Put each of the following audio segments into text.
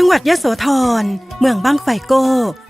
จังหวัดยะโสธร เมืองบ้างไฟโก้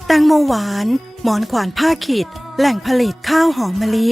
แตงโมหวาน หมอนขวานผ้าขีด แหล่งผลิตข้าวหอมมะลิ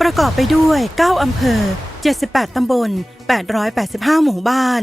ประกอบไปด้วย 9 อำเภอ 78 ตำบล 885 หมู่บ้าน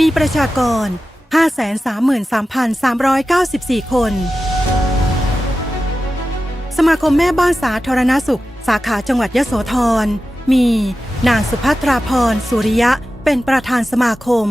มีประชากร 533,394 คน สมาคมแม่บ้านสาธารณสุข สาขาจังหวัดยะโสธร มี นางสุภัทราพรสุริยะ เป็นประธานสมาคม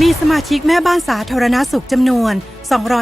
มีสมาชิกแม่บ้านสาธารณสุขจำนวน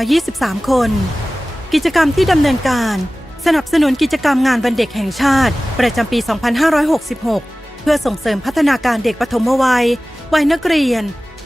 223 คน กิจกรรมที่ดำเนินการ สนับสนุนกิจกรรมงานวันเด็กแห่งชาติ ประจำปี 2566 เพื่อส่งเสริมพัฒนาการเด็กปฐมวัย วัยนักเรียน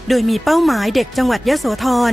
โดยมีเป้าหมายเด็กจังหวัดยะโสธร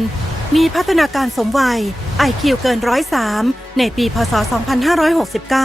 มีพัฒนาการสมวัย IQ เกินร้อยสามในปี พศ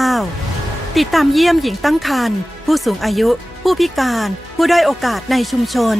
2569 ติดตามเยี่ยมหญิงตั้งครรภ์ผู้สูงอายุ ผู้พิการ ผู้ด้อยโอกาสในชุมชน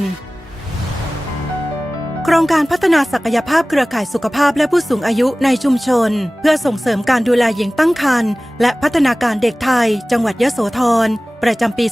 โครงการพัฒนาศักยภาพเครือข่ายสุขภาพและผู้สูงอายุในชุมชน เพื่อส่งเสริมการดูแลหญิงตั้งครรภ์และพัฒนาการเด็กไทย จังหวัดยะโสธร ประจำปี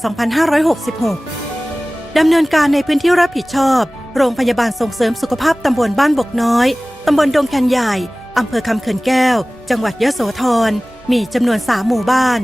2566 ดำเนินการในพื้นที่รับผิดชอบ โรงพยาบาลส่งเสริมสุขภาพตำบลบ้านบกน้อย ตำบลดงแคนใหญ่ อำเภอคำเขื่อนแก้ว จังหวัดยะโสธร มีจำนวนสามหมู่บ้าน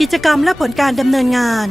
กิจกรรมและผลการดำเนินงาน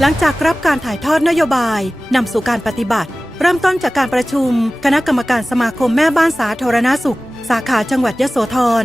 หลังจากรับการถ่ายทอดนโยบายนำสู่การปฏิบัติ เริ่มต้นจากการประชุม คณะกรรมการสมาคมแม่บ้านสาธารณสุข สาขาจังหวัดยะโสธร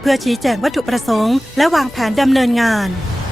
เพื่อชี้แจงวัตถุประสงค์ และวางแผนดำเนินงาน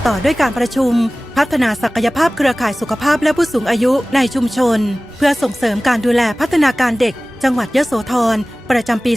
ต่อด้วยการประชุม พัฒนาศักยภาพเครือข่ายสุขภาพและผู้สูงอายุในชุมชน เพื่อส่งเสริมการดูแลพัฒนาการเด็ก จังหวัดยะโสธร ประจำปี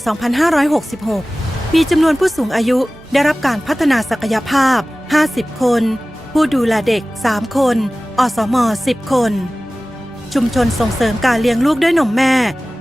2566 มีจำนวนผู้สูงอายุได้รับการพัฒนาศักยภาพ 50 คน ผู้ดูแลเด็ก 3 คน อสม 10 คน ชุมชนส่งเสริมการเลี้ยงลูกด้วยนมแม่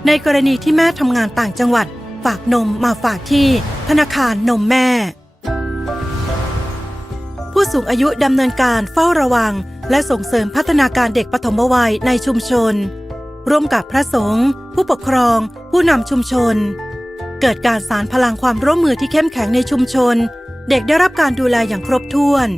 ในกรณีที่แม่ทำงานต่างจังหวัด ฝากนมมาฝากที่ธนาคารนมแม่ ผู้สูงอายุดำเนินการเฝ้าระวัง และส่งเสริมพัฒนาการเด็กปฐมวัยในชุมชน ร่วมกับพระสงฆ์ผู้ปกครอง ผู้นำชุมชน เกิดการสารพลังความร่วมมือที่เข้มแข็งในชุมชน เด็กได้รับการดูแลอย่างครบถ้วน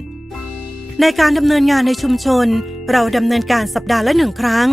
ในการดำเนินงานในชุมชน เราดำเนินการสัปดาห์ละหนึ่งครั้ง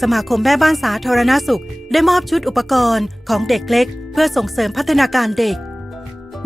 สมาคมแม่บ้านสาธารณสุข ได้มอบชุดอุปกรณ์ของเด็กเล็ก เพื่อส่งเสริมพัฒนาการเด็ก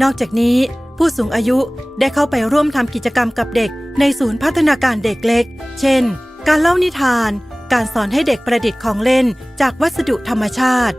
นอกจากนี้ ผู้สูงอายุได้เข้าไปร่วมทำกิจกรรมกับเด็ก ในศูนย์พัฒนาการเด็กเล็ก เช่น การเล่านิทาน การสอนให้เด็กประดิษฐ์ของเล่นจากวัสดุธรรมชาติ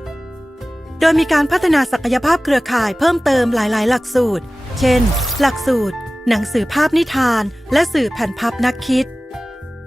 โดยมีการพัฒนาศักยภาพเครือข่ายเพิ่มเติมหลาย ๆ หลักสูตร เช่น หลักสูตร หนังสือภาพนิทาน และสื่อแผ่นพับนักคิด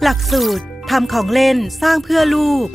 หลักสูตรทำของเล่นสร้างเพื่อลูก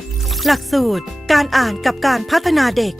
หลักสูตรการอ่านกับการพัฒนาเด็ก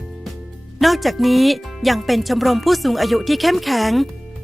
นอกจากนี้ยังเป็นชมรมผู้สูงอายุที่เข้มแข็ง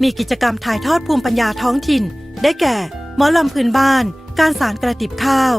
มีกิจกรรมถ่ายทอดภูมิปัญญาท้องถิ่น ได้แก่หมอลำพื้นบ้าน การสารกระติบข้าว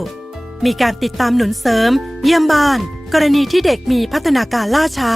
มีการติดตามหนุนเสริม เยี่ยมบ้าน กรณีที่เด็กมีพัฒนาการล่าช้า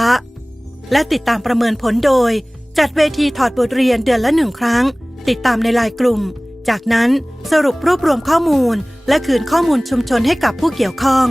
และติดตามประเมินผลโดย จัดเวทีถอดบทเรียนเดือนละหนึ่งครั้ง ติดตามในลน์กลุ่ม จากนั้นสรุปรวบรวมข้อมูล และคืนข้อมูลชุมชนให้กับผู้เกี่ยวข้อง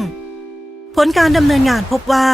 ผลการดำเนินงานพบว่า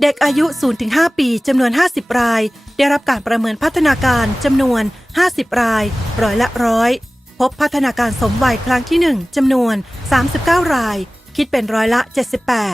เด็กอายุ 0-5 ปีจำนวน 50 ราย ได้รับการประเมินพัฒนาการจำนวน 50 ราย ร้อยละร้อย พบพัฒนาการสมวัยครั้งที่ 1จำนวน 39 ราย คิดเป็นร้อยละ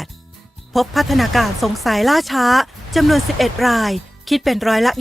78 พบพัฒนาการสงสัยล่าช้าจำนวน 11 ราย คิดเป็นร้อยละ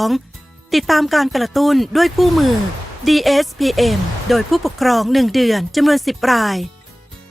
22 ติดตามการกระตุ้นด้วยคู่มือ DSPM โดยผู้ปกครอง 1 เดือนจำนวน 10 ราย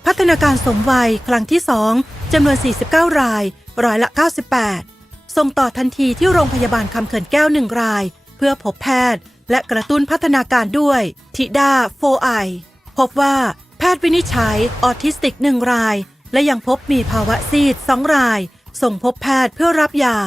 พัฒนาการสมวัยครั้งที่ 2จำนวน 49 ราย ร้อยละ 98 ส่งต่อทันทีที่โรงพยาบาลคำเขินแก้ว 1 ราย เพื่อพบแพทย์ และกระตุ้นพัฒนาการด้วยทิดาโฟไอพบว่าแพทย์วินิจฉัยออทิสติก1ราย และยังพบมีภาวะซีด2ราย ส่งพบแพทย์เพื่อรับยา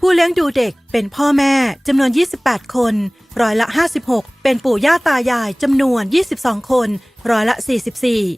ผู้เลี้ยงดูเด็กเป็นพ่อแม่จำนวน 28 คน ร้อยละ 56 เป็นปู่ย่าตายายจำนวน 22 คน ร้อยละ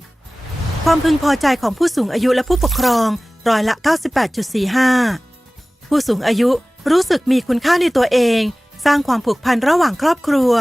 44 ความพึงพอใจของผู้สูงอายุและผู้ปกครอง ร้อยละ 98.45 ผู้สูงอายุรู้สึกมีคุณค่าในตัวเอง สร้างความผูกพันระหว่างครอบครัว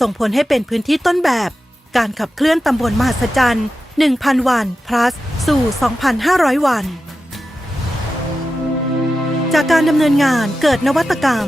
ส่งผลให้เป็นพื้นที่ต้นแบบ การขับเคลื่อนตำบลมหัศจรรย์ 1,000 วัน plus สู่ 2,500 วัน จากการดำเนินงานเกิดนวัตกรรม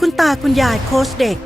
คุณตาคุณยายโค้ชเด็ก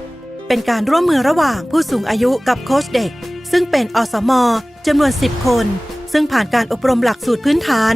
เป็นการร่วมมือระหว่างผู้สูงอายุกับโค้ชเด็ก ซึ่งเป็นอสมจำนวน 10 คน ซึ่งผ่านการอบรมหลักสูตรพื้นฐาน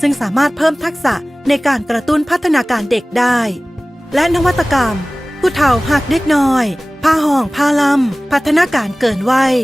ซึ่งสามารถเพิ่มทักษะในการกระตุ้นพัฒนาการเด็กได้ และนวัตกรรม ผู้เฒ่าหักเด็กน้อยผ้าห่องผ้าลำพัฒนาการเกินวัย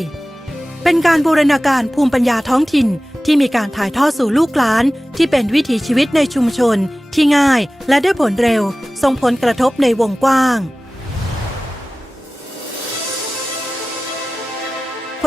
เป็นการบูรณาการภูมิปัญญาท้องถิ่นที่มีการถ่ายทอดสู่ลูกหลานที่เป็นวิถีชีวิตในชุมชนที่ง่ายและได้ผลเร็วส่งผลกระทบในวงกว้าง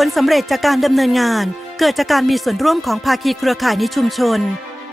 ผลสำเร็จจากการดำเนินงาน เกิดจากการมีส่วนร่วมของภาคีเครือข่ายในชุมชน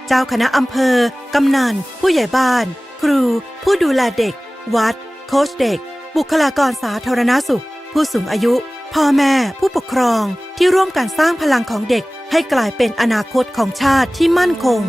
เจ้าคณะอำเภอ กำนัน ผู้ใหญ่บ้าน ครู ผู้ดูแลเด็ก วัด โค้ชเด็ก บุคลากรสาธารณสุข ผู้สูงอายุ พ่อแม่ ผู้ปกครอง ที่ร่วมกันสร้างพลังของเด็ก ให้กลายเป็นอนาคตของชาติที่มั่นคง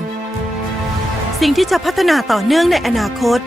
สิ่งที่จะพัฒนาต่อเนื่องในอนาคต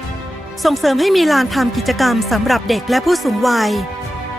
ส่งเสริมให้มีลานทำกิจกรรมสำหรับเด็กและผู้สูงวัย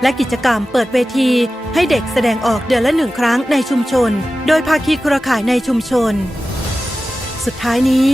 และกิจกรรมเปิดเวที ให้เด็กแสดงออกเดือนละหนึ่งครั้งในชุมชน โดยภาคีเครือข่ายในชุมชน สุดท้ายนี้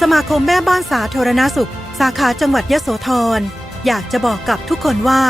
สมาคมแม่บ้านสาธารณสุข สาขาจังหวัดยโสธร อยากจะบอกกับทุกคนว่า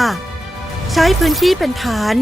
ใช้พื้นที่เป็นฐาน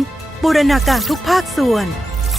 บูรณาการทุกภาคส่วน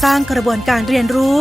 สร้างกระบวนการเรียนรู้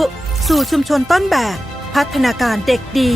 สู่ชุมชนต้นแบบ พัฒนาการเด็กดี